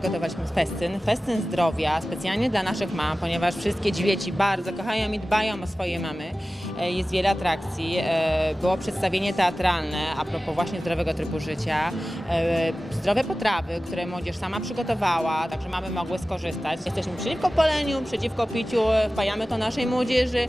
przygotowaliśmy festyn, festyn zdrowia specjalnie dla naszych mam, ponieważ wszystkie dzieci bardzo kochają i dbają o swoje mamy. E, Jest wiele atrakcji, e, było przedstawienie teatralne a propos właśnie zdrowego trybu życia, e, zdrowe potrawy, które młodzież sama przygotowała, także mamy mogły skorzystać. Jesteśmy przeciwko paleniu, przeciwko piciu, wpajamy to naszej młodzieży,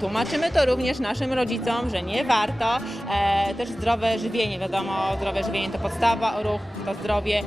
tłumaczymy to również naszym rodzicom, że nie warto. Też zdrowe żywienie, wiadomo, zdrowe żywienie to podstawa, ruch to zdrowie,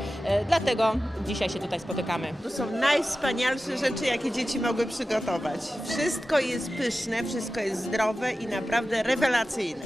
dlatego dzisiaj się tutaj spotykamy. To są najwspanialsze rzeczy, jakie dzieci mogły przygotować. Wszystko jest pyszne, wszystko jest zdrowe i naprawdę rewelacyjne.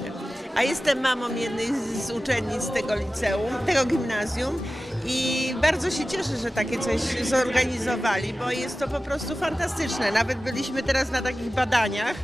A jestem mamą jednej z uczennic tego liceum, tego gimnazjum i bardzo się cieszę, że takie coś zorganizowali, bo jest to po prostu fantastyczne. Nawet byliśmy teraz na takich badaniach,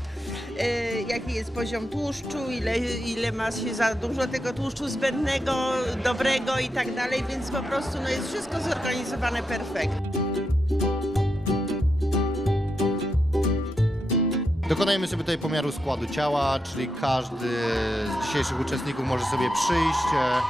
e, jaki jest poziom tłuszczu, ile, ile ma się za dużo tego tłuszczu zbędnego, dobrego i tak dalej, więc po prostu no, jest wszystko zorganizowane perfekt. Dokonajemy sobie tutaj pomiaru składu ciała, czyli każdy z dzisiejszych uczestników może sobie przyjść, e,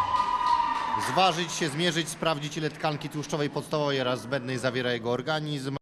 zważyć się, zmierzyć, sprawdzić ile tkanki tłuszczowej podstawowej oraz zbędnej zawiera jego organizm.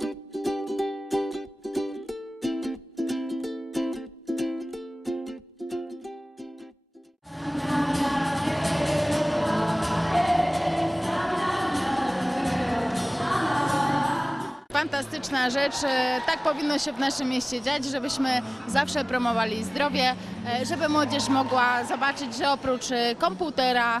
Fantastyczna rzecz. E, Tak powinno się w naszym mieście dziać, żebyśmy zawsze promowali zdrowie, e, żeby młodzież mogła zobaczyć, że oprócz e, komputera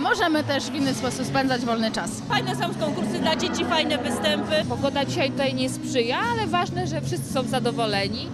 możemy też w inny sposób spędzać wolny czas. Fajne są konkursy dla dzieci, fajne występy. Pogoda dzisiaj tutaj nie sprzyja, ale ważne, że wszyscy są zadowoleni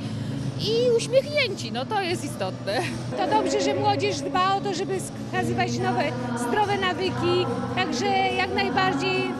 i uśmiechnięci, no to jest istotne. To dobrze, że młodzież dba o to, żeby wskazywać nowe, zdrowe nawyki. Także jak najbardziej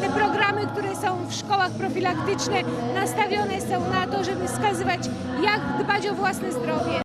te programy, które są w szkołach profilaktyczne, nastawione są na to, żeby wskazywać, jak dbać o własne zdrowie.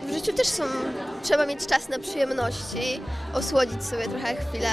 W życiu też są, trzeba mieć czas na przyjemności, osłodzić sobie trochę chwilę.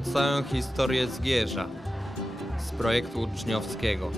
Przedstawiam historię Zgierza z projektu uczniowskiego.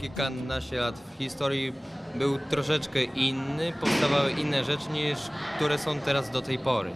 Kilkanaście lat w historii był troszeczkę inny, powstawały inne rzeczy niż które są teraz do tej pory.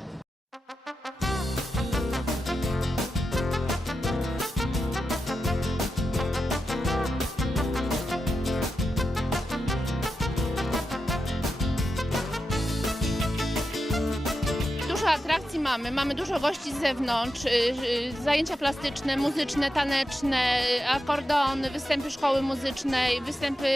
Dużo atrakcji mamy, mamy dużo gości z zewnątrz, y, y, zajęcia plastyczne, muzyczne, taneczne, akordeony, występy szkoły muzycznej, występy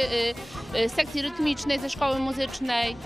y, sekcji rytmicznej ze szkoły muzycznej,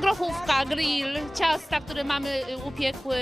grochówka, grill, ciasta, które mamy upiekły,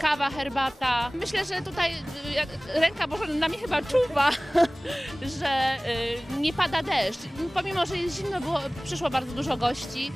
kawa, herbata. Myślę, że tutaj ręka Boża mnie chyba czuwa, że nie pada deszcz. Pomimo, że jest zimno, było, przyszło bardzo dużo gości.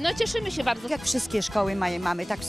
No cieszymy się bardzo. Jak wszystkie szkoły mają, mamy tak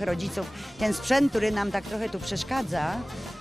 rodziców. Ten sprzęt, który nam tak trochę tu przeszkadza,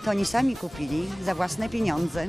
to oni sami kupili za własne pieniądze.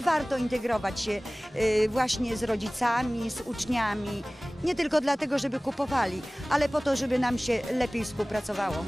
Warto integrować się y, właśnie z rodzicami, z uczniami. Nie tylko dlatego, żeby kupowali, ale po to, żeby nam się lepiej współpracowało.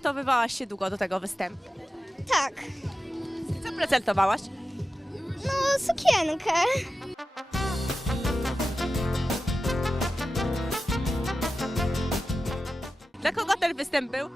Przygotowywałaś się długo do tego występu. Tak, Co prezentowałaś? no sukienkę. Dla kogo ten występ był?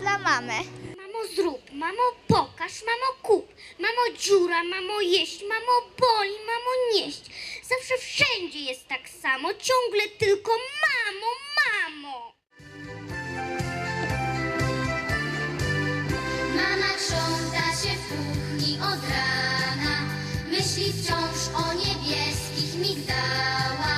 Dla mamy. Mamo zrób, mamo pokaż, mamo kup, mamo dziura, mamo jeść, mamo boli, mamo nieść. Zawsze wszędzie jest tak samo, ciągle tylko mamo, mamo.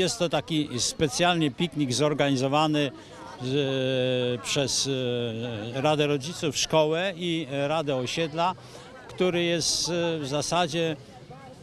Jest to taki specjalnie piknik zorganizowany z, przez e, Radę Rodziców, Szkołę i Radę Osiedla, który jest e, w zasadzie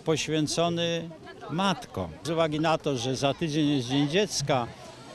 poświęcony matkom. Z uwagi na to, że za tydzień jest Dzień Dziecka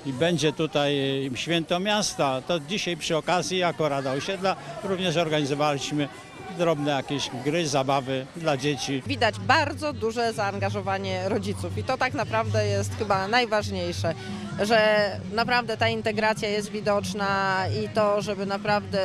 i będzie tutaj e, Święto Miasta, to dzisiaj przy okazji jako Rada Osiedla również organizowaliśmy drobne jakieś gry, zabawy dla dzieci. Widać bardzo duże zaangażowanie rodziców i to tak naprawdę jest chyba najważniejsze, że naprawdę ta integracja jest widoczna i to, żeby naprawdę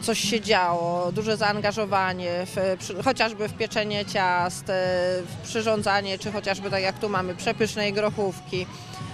coś się działo, duże zaangażowanie w, chociażby w pieczenie ciast, w przyrządzanie, czy chociażby tak jak tu mamy przepysznej grochówki.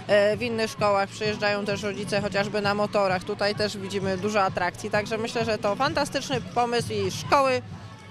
E, W innych szkołach przyjeżdżają też rodzice chociażby na motorach. Tutaj też widzimy dużo atrakcji, także myślę, że to fantastyczny pomysł i szkoły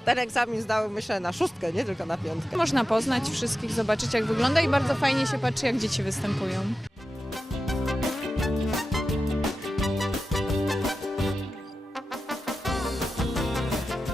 ten egzamin zdały myślę na szóstkę, nie tylko na piątkę. Można poznać wszystkich, zobaczyć jak wygląda i bardzo fajnie się patrzy, jak dzieci występują.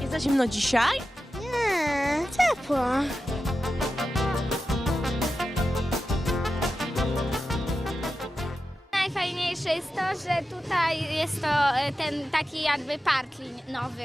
Jest za zimno dzisiaj? Nie, ciepło. Że tutaj jest to e, ten taki jakby park nowy.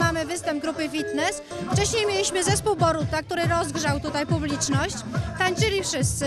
Mamy występ grupy fitness. Wcześniej mieliśmy zespół Boruta, który rozgrzał tutaj publiczność. Tańczyli wszyscy.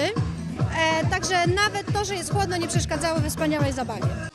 E, także nawet to, że jest chłodno, nie przeszkadzało we wspaniałej zabawie.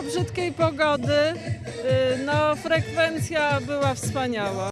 Mimo brzydkiej pogody, no frekwencja była wspaniała.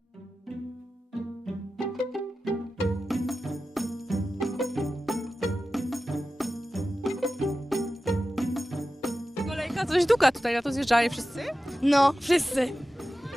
Kolejka coś długa tutaj, na to zjeżdżali wszyscy? No, wszyscy.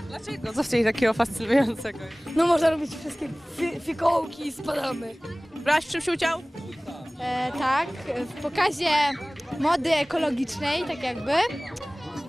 Dlaczego? Co w tej takiego fascynującego? No można robić wszystkie fi fikołki i spadamy. Brałaś w czymś udział? E, tak, w pokazie mody ekologicznej, tak jakby.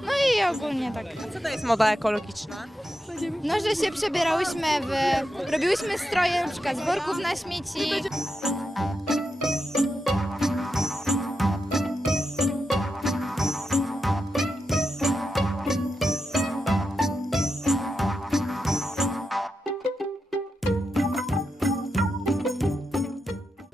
No i ogólnie tak. Co to jest moda ekologiczna? No, że się przebierałyśmy w... Robiłyśmy stroje na przykład z worków na śmieci.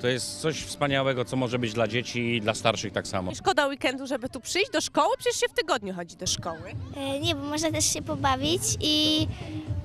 To jest coś wspaniałego, co może być dla dzieci i dla starszych tak samo. Szkoda weekendu, żeby tu przyjść do szkoły? Przecież się w tygodniu chodzi do szkoły. E, Nie, bo można też się pobawić i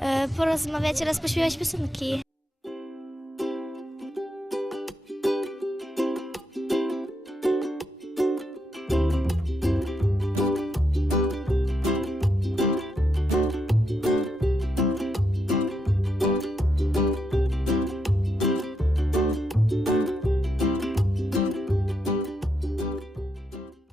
e, porozmawiać oraz pośpiewać piosenki.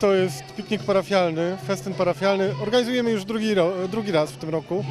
To jest piknik parafialny, festyn parafialny. Organizujemy już drugi, drugi raz w tym roku.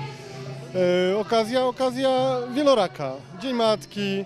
E, okazja, okazja wieloraka. Dzień Matki,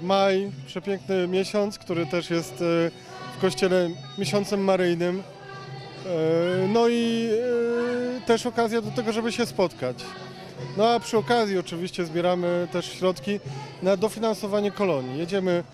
maj, przepiękny miesiąc, który też jest e, w kościele miesiącem maryjnym. E, no i też okazja do tego, żeby się spotkać. No a przy okazji oczywiście zbieramy też środki na dofinansowanie kolonii. Jedziemy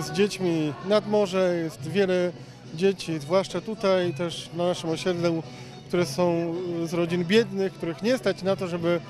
z dziećmi nad morze, jest wiele dzieci, zwłaszcza tutaj też na naszym osiedlu, które są e, z rodzin biednych, których nie stać na to, żeby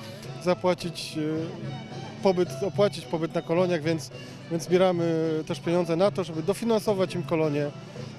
zapłacić e, pobyt, opłacić pobyt na koloniach, więc, więc zbieramy też pieniądze na to, żeby dofinansować im kolonie,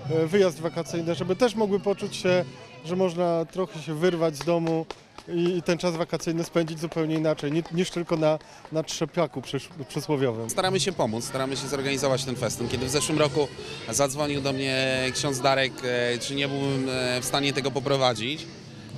e, wyjazd wakacyjny, żeby też mogły poczuć się, że można trochę się wyrwać z domu i, ten czas wakacyjny spędzić zupełnie inaczej ni- niż tylko na, na trzepiaku przysłowiowym. Staramy się pomóc, staramy się zorganizować ten festyn. Kiedy w zeszłym roku zadzwonił do mnie ksiądz Darek, e, czy nie byłbym e, w stanie tego poprowadzić,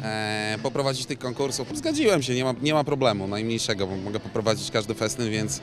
e, poprowadzić tych konkursów. Zgodziłem się, nie ma, nie ma problemu najmniejszego, bo mogę poprowadzić każdy festyn, więc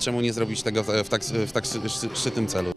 czemu nie zrobić tego w, tak, w tak szczy- szczytnym celu.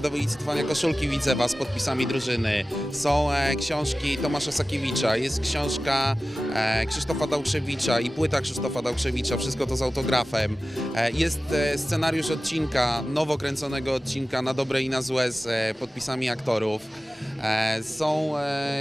Do wylicytowania koszulki Widzewa z podpisami drużyny, są e, książki Tomasza Sakiewicza, jest książka e, Krzysztofa Dałkrzewicza i płyta Krzysztofa Dałkrzewicza, wszystko to z autografem. E, jest scenariusz odcinka, nowo kręconego odcinka na dobre i na złe z podpisami aktorów. Są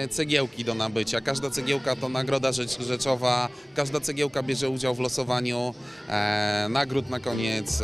cegiełki do nabycia. Każda cegiełka to nagroda rzecz, rzeczowa. Każda cegiełka bierze udział w losowaniu nagród na koniec.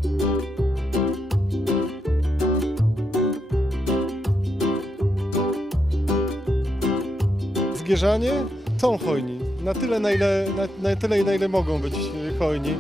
Zgierzanie są hojni. Na tyle, na ile, na, na tyle, na ile mogą być e, hojni.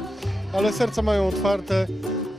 Ale serca mają otwarte.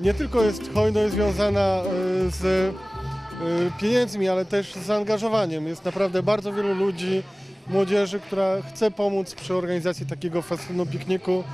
Nie tylko jest hojność związana e, z e, pieniędzmi, ale też z zaangażowaniem. Jest naprawdę bardzo wielu ludzi, młodzieży, która chce pomóc przy organizacji takiego festynu, pikniku,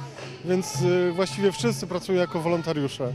więc właściwie wszyscy pracują jako wolontariusze.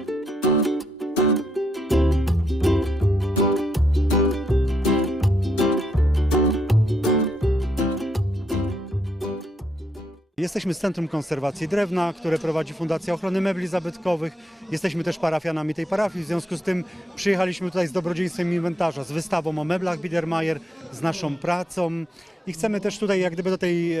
Jesteśmy z Centrum Konserwacji Drewna, które prowadzi Fundacja Ochrony Mebli Zabytkowych. Jesteśmy też parafianami tej parafii, w związku z tym przyjechaliśmy tutaj z dobrodziejstwem inwentarza, z wystawą o meblach Biedermeier, z naszą pracą i chcemy też tutaj jak gdyby do tej e,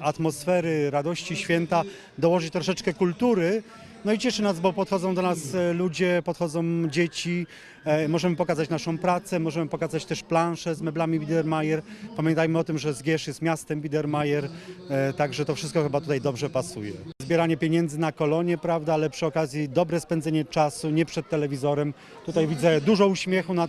atmosfery radości święta dołożyć troszeczkę kultury. No i cieszy nas, bo podchodzą do nas e, ludzie, podchodzą dzieci, e, możemy pokazać naszą pracę, możemy pokazać też plansze z meblami Biedermeier. Pamiętajmy o tym, że Zgierz jest miastem Biedermeier, e, także to wszystko chyba tutaj dobrze pasuje. Zbieranie pieniędzy na kolonie, prawda, ale przy okazji dobre spędzenie czasu, nie przed telewizorem. Tutaj widzę dużo uśmiechu na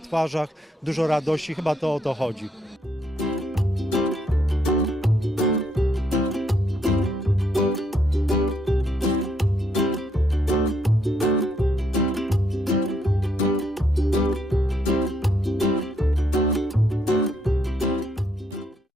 twarzach, dużo radości, chyba to o to chodzi.